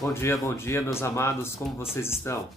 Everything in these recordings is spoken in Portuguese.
Bom dia, bom dia, meus amados, como vocês estão?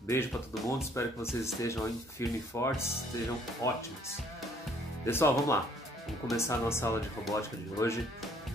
Beijo para todo mundo, espero que vocês estejam firmes e fortes, estejam ótimos. Pessoal, vamos lá, vamos começar a nossa aula de robótica de hoje,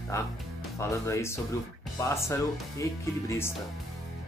tá? Falando aí sobre o pássaro equilibrista.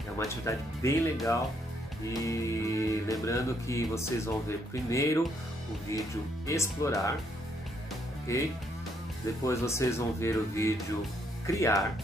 É uma atividade bem legal e lembrando que vocês vão ver primeiro o vídeo explorar, ok? Depois vocês vão ver o vídeo criar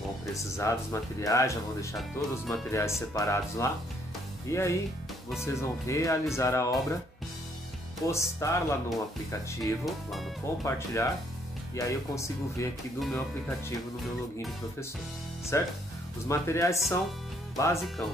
vão precisar dos materiais, já vou deixar todos os materiais separados lá. E aí vocês vão realizar a obra, postar lá no aplicativo, lá no compartilhar, e aí eu consigo ver aqui do meu aplicativo, no meu login de professor, certo? Os materiais são basicão,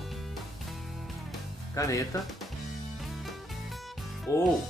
caneta ou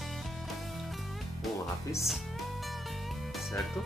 um lápis, certo?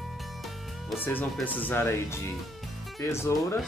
Vocês vão precisar aí de tesoura,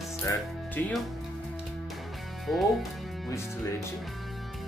certinho, ou um estilete.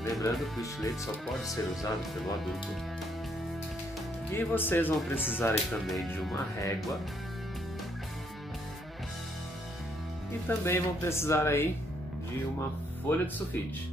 Lembrando que o estilete só pode ser usado pelo adulto. E vocês vão precisar também de uma régua. E também vão precisar aí de uma folha de sulfite.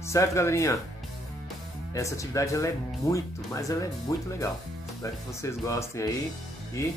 Certo, galerinha? Essa atividade ela é muito, mas ela é muito legal. Espero que vocês gostem aí. E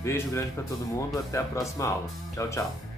beijo grande para todo mundo, até a próxima aula. Tchau, tchau.